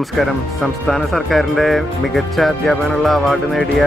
നമസ്കാരം. സംസ്ഥാന സർക്കാരിന്റെ മികച്ച അധ്യാപകനുള്ള അവാർഡ് നേടിയ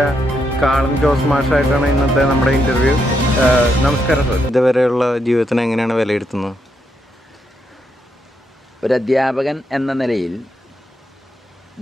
കാളൻ ജോസ് മാഷായിട്ടാണ് ഇന്നത്തെ നമ്മുടെ ഇന്റർവ്യൂ നമസ്കാരം സർ. ഇതുവരെയുള്ള ജീവിതത്തിനെ എങ്ങനെയാണ് വിലയിരുത്തുന്നത്? ഒരു അധ്യാപകൻ എന്ന നിലയിൽ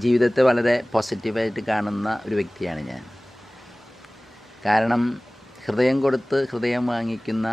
ജീവിതത്തെ വളരെ പോസിറ്റീവായിട്ട് കാണുന്ന ഒരു വ്യക്തിയാണ് ഞാൻ. കാരണം ഹൃദയം കൊടുത്ത് ഹൃദയം വാങ്ങിക്കുന്ന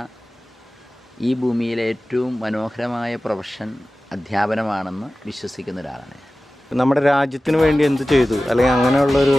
ഈ ഭൂമിയിലെ ഏറ്റവും മനോഹരമായ പ്രൊഫഷൻ അധ്യാപനമാണെന്ന് വിശ്വസിക്കുന്ന ഒരാളാണ് ഞാൻ. നമ്മുടെ രാജ്യത്തിന് വേണ്ടി എന്ത് ചെയ്തു? അല്ലെങ്കിൽ അങ്ങനെയുള്ളൊരു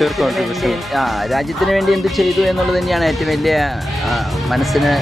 ഒരു കോൺട്രിബ്യൂഷൻ ആ രാജ്യത്തിന് വേണ്ടി എന്ത് ചെയ്തു എന്നുള്ളത് തന്നെയാണ് ഏറ്റവും വലിയ ആ, മനസ്സിന്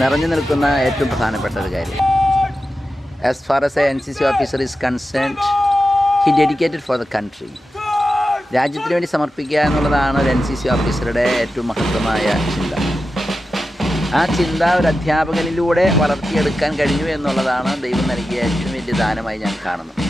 നിറഞ്ഞു നിൽക്കുന്ന ഏറ്റവും പ്രധാനപ്പെട്ട ഒരു കാര്യം. As far as a N C C officer is concern he dedicated for the country രാജ്യത്തിന് വേണ്ടി സമർപ്പിക്കുക എന്നുള്ളതാണ് ഒരു എൻ സി സി ഓഫീസറുടെ ഏറ്റവും മഹത്വമായ ചിന്ത. ആ ചിന്ത ഒരു അധ്യാപകനിലൂടെ വളർത്തിയെടുക്കാൻ കഴിഞ്ഞു എന്നുള്ളതാണ് ദൈവം നൽകിയ ഏറ്റവും വലിയ ദാനമായി ഞാൻ കാണുന്നത്.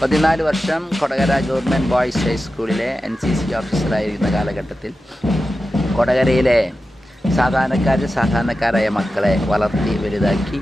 പതിനാല് വർഷം കൊടകര ഗവൺമെന്റ് ബോയ്സ് ഹൈസ്കൂളിലെ എൻ സി സി ഓഫീസറായിരുന്ന കാലഘട്ടത്തിൽ കൊടകരയിലെ സാധാരണക്കാരിൽ സാധാരണക്കാരായ മക്കളെ വളർത്തി വലുതാക്കി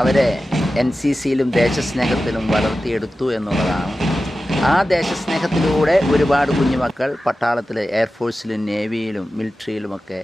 അവരെ എൻ സി സിയിലും ദേശസ്നേഹത്തിലും വളർത്തിയെടുത്തു എന്നുള്ളതാണ്. ആ ദേശസ്നേഹത്തിലൂടെ ഒരുപാട് കുഞ്ഞുമക്കൾ പട്ടാളത്തിൽ എയർഫോഴ്സിലും നേവിയിലും മിലിറ്ററിയിലുമൊക്കെ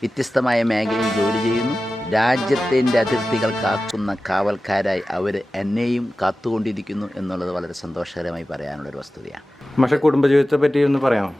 വ്യത്യസ്തമായ മേഖലയിൽ ജോലി ചെയ്യുന്നു. രാജ്യത്തിന്റെ അതിർത്തികൾ കാക്കുന്ന കാവൽക്കാരായി അവർ എന്നെയും കാത്തുകൊണ്ടിരിക്കുന്നു എന്നുള്ളത് വളരെ സന്തോഷകരമായി പറയാനുള്ളൊരു വസ്തുതയാണ്. പക്ഷേ കുടുംബജീവിതത്തെ പറ്റി ഒന്ന് പറയാമോ?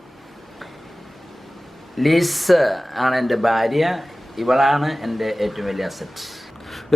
ലീസ് ആണ് എന്റെ ഭാര്യ. ഇവളാണ് എന്റെ ഏറ്റവും വലിയ അസറ്റ്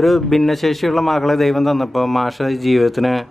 ഒരു ഭിന്നശേഷിയുള്ള മകളെ ദൈവം തന്നപ്പോൾ മാഷ ജീവിതത്തിന്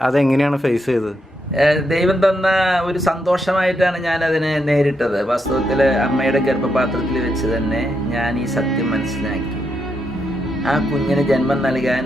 അതെങ്ങനെയാണ് ഫേസ് ചെയ്തത്? ദൈവം തന്ന ഒരു സന്തോഷമായിട്ടാണ് ഞാൻ അതിനെ നേരിട്ടത്. വാസ്തവത്തിൽ അമ്മയുടെ ഗർഭപാത്രത്തിൽ വെച്ച് തന്നെ ഞാൻ ഈ സത്യം മനസ്സിലാക്കി. ആ കുഞ്ഞിന് ജന്മം നൽകാൻ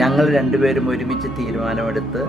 ഞങ്ങൾ രണ്ടുപേരും ഒരുമിച്ച് തീരുമാനമെടുത്ത്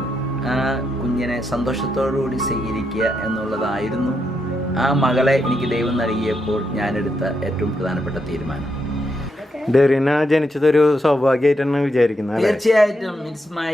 ആ കുഞ്ഞിനെ സന്തോഷത്തോടുകൂടി സ്വീകരിക്കുക എന്നുള്ളതായിരുന്നു ആ മകളെ എനിക്ക് ദൈവം നൽകിയപ്പോൾ ഞാനെടുത്ത ഏറ്റവും പ്രധാനപ്പെട്ട തീരുമാനം. ഡെറിന ജനിച്ചത് ഒരു സൗഭാഗ്യമായിട്ടാണ് വിചാരിക്കുന്നത് തീർച്ചയായിട്ടും. ഇറ്റ്സ് മൈ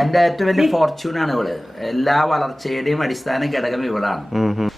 എന്റെ ഏറ്റവും വലിയ ഫോർച്യൂൺ ആണ് ഇവൾ. എല്ലാ വളർച്ചയുടെയും അടിസ്ഥാന ഘടകം ഇവളാണ്. ഉം.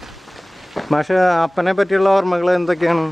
അപ്പനെ പറ്റിയുള്ള ഓർമ്മകൾ എന്തൊക്കെയാണ്?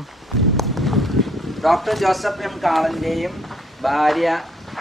ഡോക്ടർ ജോസഫ് എം കാളന്റെയും ഭാര്യ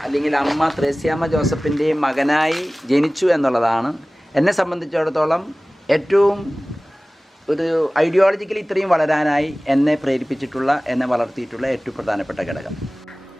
അല്ലെങ്കിൽ അമ്മ ത്രേസ്യാമ്മ ജോസഫിന്റെയും മകനായി ജനിച്ചു എന്നുള്ളതാണ്. എന്നെ സംബന്ധിച്ചിടത്തോളം ഏറ്റവും ഒരു ഐഡിയോളജിക്കലി ഇത്രയും വളരാനായി എന്നെ പ്രേരിപ്പിച്ചിട്ടുള്ള എന്നെ വളർത്തിയിട്ടുള്ള ഏറ്റവും പ്രധാനപ്പെട്ട ഘടകം.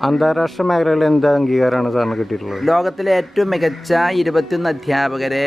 അന്താരാഷ്ട്ര മേഖലയിൽ എന്ത് അംഗീകാരമാണ് സാറിന് കിട്ടിയിട്ടുള്ളത്? ലോകത്തിലെ ഏറ്റവും മികച്ച ഇരുപത്തിയൊന്ന് അധ്യാപകരെ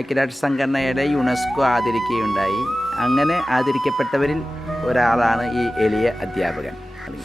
ഐക്യരാഷ്ട്ര സംഘടനയുടെ യുനെസ്കോ ആദരിക്കുകയുണ്ടായി. അങ്ങനെ ആദരിക്കപ്പെട്ടവരിൽ ഒരാളാണ് ഈ എളിയ അധ്യാപകൻ.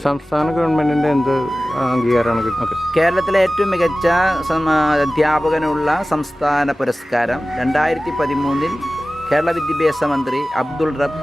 സംസ്ഥാന ഗവൺമെന്റിന്റെ എന്ത് അംഗീകാരമാണ് കിട്ടുന്നത്? കേരളത്തിലെ ഏറ്റവും മികച്ച അധ്യാപകനുള്ള സംസ്ഥാന പുരസ്കാരം രണ്ടായിരത്തി പതിമൂന്നിൽ കേരള വിദ്യാഭ്യാസ മന്ത്രി അബ്ദുൾ റബ്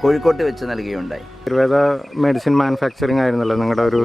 കോഴിക്കോട്ട് വെച്ച് നൽകുകയുണ്ടായി ആയുർവേദ മെഡിസിൻ മാനുഫാക്ചറിങ് ആയിരുന്നല്ലോ നിങ്ങളുടെ ഒരു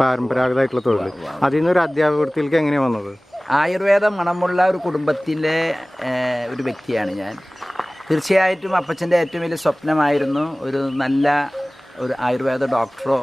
പരമ്പരാഗതമായിട്ടുള്ള തൊഴിൽ അതിൽ നിന്ന് ഒരു അധ്യാപക എങ്ങനെയാണ് വന്നത്? ആയുർവേദ മണമുള്ള ഒരു കുടുംബത്തിലെ ഒരു വ്യക്തിയാണ് ഞാൻ. തീർച്ചയായിട്ടും അപ്പച്ചന്റെ ഏറ്റവും വലിയ സ്വപ്നമായിരുന്നു ഒരു നല്ല ഒരു ആയുർവേദ ഡോക്ടറോ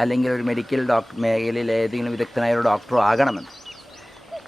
അല്ലെങ്കിൽ ഒരു മെഡിക്കൽ ഡോക്ടർ മേഖലയിൽ ഏതെങ്കിലും വിദഗ്ധനായ ഒരു ഡോക്ടറോ ആകണമെന്ന്.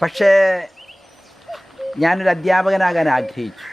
പക്ഷേ ഞാനൊരു അധ്യാപകനാകാൻ ആഗ്രഹിച്ചു.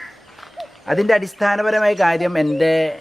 അതിന്റെ അടിസ്ഥാനപരമായ കാര്യം എന്റെ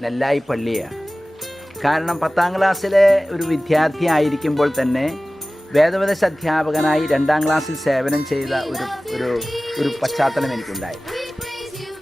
നെല്ലായി പള്ളിയാണ്. കാരണം പത്താം ക്ലാസ്സിലെ ഒരു വിദ്യാർത്ഥി ആയിരിക്കുമ്പോൾ തന്നെ വേദോപദേശ അധ്യാപകനായി രണ്ടാം ക്ലാസ്സിൽ സേവനം ചെയ്ത ഒരു ഒരു ഒരു പശ്ചാത്തലം എനിക്കുണ്ടായി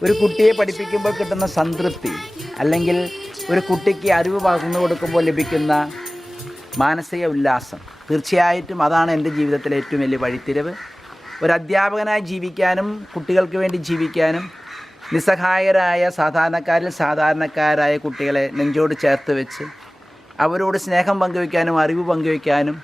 ഒരു കുട്ടിയെ പഠിപ്പിക്കുമ്പോൾ കിട്ടുന്ന സംതൃപ്തി അല്ലെങ്കിൽ ഒരു കുട്ടിക്ക് അറിവ് പകർന്നു കൊടുക്കുമ്പോൾ ലഭിക്കുന്ന മാനസിക ഉല്ലാസം തീർച്ചയായിട്ടും അതാണ് എന്റെ ജീവിതത്തിലെ ഏറ്റവും വലിയ വഴിത്തിരിവ്. ഒരു അധ്യാപകനായി ജീവിക്കാനും കുട്ടികൾക്ക് വേണ്ടി ജീവിക്കാനും നിസ്സഹായരായ സാധാരണക്കാരിൽ സാധാരണക്കാരായ കുട്ടികളെ നെഞ്ചോട് ചേർത്ത് വെച്ച് അവരോട് സ്നേഹം പങ്കുവയ്ക്കാനും അറിവ് പങ്കുവയ്ക്കാനും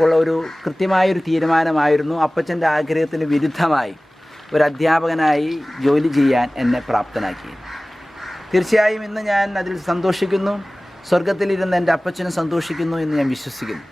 ഉള്ള ഒരു കൃത്യമായൊരു തീരുമാനമായിരുന്നു. അപ്പച്ചന്റെ ആഗ്രഹത്തിന് വിരുദ്ധമായി ഒരു അധ്യാപകനായി ജോലി ചെയ്യാൻ എന്നെ പ്രാപ്തനാക്കിയത് തീർച്ചയായും ഇന്ന് ഞാൻ അതിൽ സന്തോഷിക്കുന്നു. സ്വർഗത്തിലിരുന്ന് എന്റെ അപ്പച്ചനും സന്തോഷിക്കുന്നു എന്ന് ഞാൻ വിശ്വസിക്കുന്നു.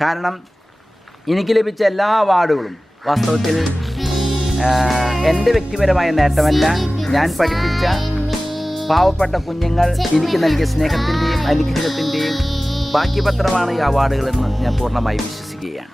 കാരണം എനിക്ക് ലഭിച്ച എല്ലാ അവാർഡുകളും വാസ്തവത്തിൽ എന്റെ വ്യക്തിപരമായ നേട്ടമല്ല. ഞാൻ പഠിപ്പിച്ച പാവപ്പെട്ട കുഞ്ഞുങ്ങൾ എനിക്ക് നൽകിയ സ്നേഹത്തിന്റെയും അനുഗ്രഹത്തിന്റെയും ബാക്കി പത്രമാണ് ഈ അവാർഡുകളെന്ന് ഞാൻ പൂർണമായി വിശ്വസിക്കുകയാണ്.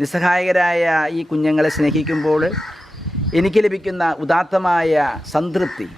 നിസ്സഹായകരായ ഈ കുഞ്ഞുങ്ങളെ സ്നേഹിക്കുമ്പോൾ എനിക്ക് ലഭിക്കുന്ന ഉദാത്തമായ സംതൃപ്തി.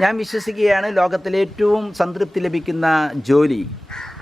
ഞാൻ വിശ്വസിക്കുകയാണ് ലോകത്തിലെ ഏറ്റവും സംതൃപ്തി ലഭിക്കുന്ന ജോലി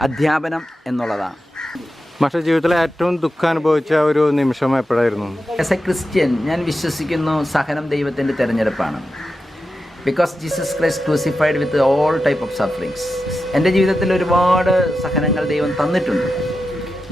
അധ്യാപനം എന്നുള്ളതാണ്. മാഷ ജീവിതത്തിലെ ഏറ്റവും ദുഃഖം അനുഭവിച്ച ഒരു നിമിഷം എപ്പോഴായിരുന്നു? ആസ് എ ക്രിസ്ത്യൻ ഞാൻ വിശ്വസിക്കുന്നു സഹനം ദൈവത്തിന്റെ തിരഞ്ഞെടുപ്പാണ്. Because Jesus Christ crucified with all type of sufferings എന്റെ ജീവിതത്തിൽ ഒരുപാട് സഹനങ്ങൾ ദൈവം തന്നിട്ടുണ്ട്.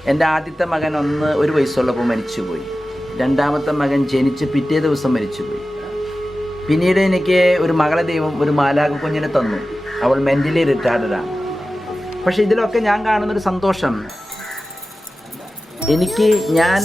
എന്റെ ആദ്യത്തെ മകൻ ഒന്ന് ഒരു വയസ്സുള്ളപ്പോൾ മരിച്ചുപോയി. രണ്ടാമത്തെ മകൻ ജനിച്ച് പിറ്റേ ദിവസം മരിച്ചുപോയി. പിന്നീട് എനിക്ക് ഒരു മകളെ ദൈവം ഒരു മാലാക കുഞ്ഞിനെ തന്നു. അവൾ മെന്റലി റിട്ടയർഡാണ് പക്ഷേ ഇതിലൊക്കെ ഞാൻ കാണുന്നൊരു സന്തോഷം എനിക്ക് ഞാൻ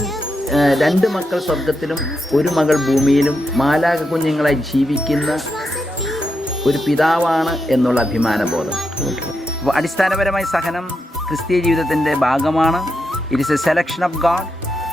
രണ്ട് മക്കൾ സ്വർഗത്തിലും ഒരു മകൾ ഭൂമിയിലും മാലാക കുഞ്ഞുങ്ങളെ ജീവിക്കുന്ന ഒരു പിതാവാണ് എന്നുള്ള അഭിമാനബോധം. അടിസ്ഥാനപരമായി സഹനം ക്രിസ്തീയ ജീവിതത്തിന്റെ ഭാഗമാണ്. It is a selection of God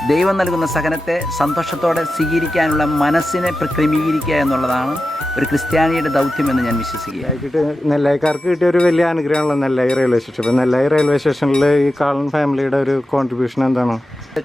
ദൈവം നൽകുന്ന സഹനത്തെ സന്തോഷത്തോടെ സ്വീകരിക്കാനുള്ള മനസ്സിനെ ക്രമീകരിക്കുക എന്നുള്ളതാണ് ഒരു ക്രിസ്ത്യാനിയുടെ ദൗത്യമെന്ന് ഞാൻ വിശ്വസിക്കുക നെല്ലായിക്കാർക്ക് കിട്ടിയ ഒരു വലിയ അനുഗ്രഹമാണല്ലോ നെല്ലായി റെയിൽവേ സ്റ്റേഷൻ ഇപ്പോൾ നെല്ലായി റെയിൽവേ സ്റ്റേഷനിൽ ഈ കാളൻ ഫാമിലിയുടെ ഒരു കോൺട്രിബ്യൂഷൻ എന്താണ്?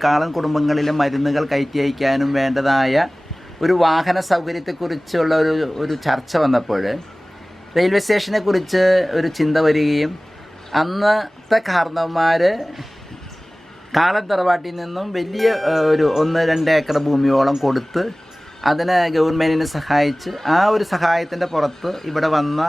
കാളൻ കുടുംബങ്ങളിലെ മരുന്നുകൾ കയറ്റി അയക്കാനും വേണ്ടതായ ഒരു വാഹന സൗകര്യത്തെക്കുറിച്ചുള്ള ഒരു ഒരു ചർച്ച വന്നപ്പോൾ റെയിൽവേ സ്റ്റേഷനെക്കുറിച്ച് ഒരു ചിന്ത വരികയും അന്നത്തെ കാരണവന്മാർ കാളൻ തറവാട്ടിൽ നിന്നും വലിയ ഒരു ഒന്ന് രണ്ട് ഏക്കർ ഭൂമിയോളം കൊടുത്ത് അതിനെ ഗവൺമെന്റിനെ സഹായിച്ച് ആ ഒരു സഹായത്തിന്റെ പുറത്ത് ഇവിടെ വന്ന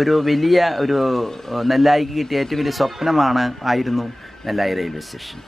ഒരു വലിയ ഒരു നെല്ലായിക്ക് കിട്ടിയ ഏറ്റവും വലിയ സ്വപ്നമാണ് ആയിരുന്നു നെല്ലായി റെയിൽവേ സ്റ്റേഷൻ.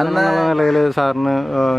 അന്ന് നിലയിൽ സാറിന്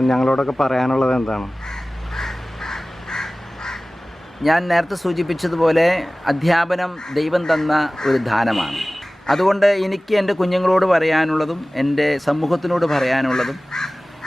ഞങ്ങളോടൊക്കെ പറയാനുള്ളത് എന്താണ്? ഞാൻ നേരത്തെ സൂചിപ്പിച്ചതുപോലെ അധ്യാപനം ദൈവം തന്ന ഒരു ദാനമാണ്. അതുകൊണ്ട് എനിക്ക് എന്റെ കുഞ്ഞുങ്ങളോട് പറയാനുള്ളതും എന്റെ സമൂഹത്തിനോട് പറയാനുള്ളതും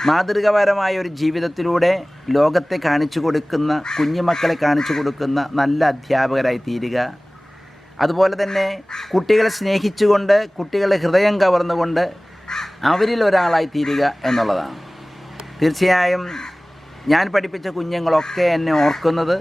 മാതൃകാപരമായ ഒരു ജീവിതത്തിലൂടെ ലോകത്തെ കാണിച്ചു കൊടുക്കുന്ന കുഞ്ഞുമക്കളെ കാണിച്ചു കൊടുക്കുന്ന നല്ല അധ്യാപകരായി തീരുക. അതുപോലെ തന്നെ കുട്ടികളെ സ്നേഹിച്ചുകൊണ്ട് കുട്ടികളുടെ ഹൃദയം കവർന്നുകൊണ്ട് അവരിൽ ഒരാളായി തീരുക എന്നുള്ളതാണ്. തീർച്ചയായും ഞാൻ പഠിപ്പിച്ച കുഞ്ഞുങ്ങളൊക്കെ എന്നെ ഓർക്കുന്നത്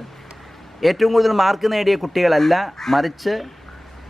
ഏറ്റവും കൂടുതൽ മാർക്ക് നേടിയ കുട്ടികളല്ല മറിച്ച്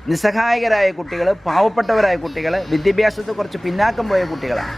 നിസ്സഹായകരായ കുട്ടികൾ പാവപ്പെട്ടവരായ കുട്ടികൾ വിദ്യാഭ്യാസത്തെ കുറച്ച് പിന്നാക്കം പോയ കുട്ടികളാണ്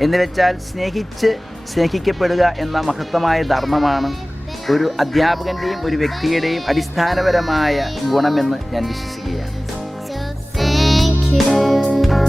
എന്ന് വെച്ചാൽ സ്നേഹിച്ച് സ്നേഹിക്കപ്പെടുക എന്ന മഹത്തമായ ധർമ്മമാണ് ഒരു അധ്യാപകന്റെയും ഒരു വ്യക്തിയുടെയും അടിസ്ഥാനപരമായ ഗുണമെന്ന് ഞാൻ വിശ്വസിക്കുകയാണ്.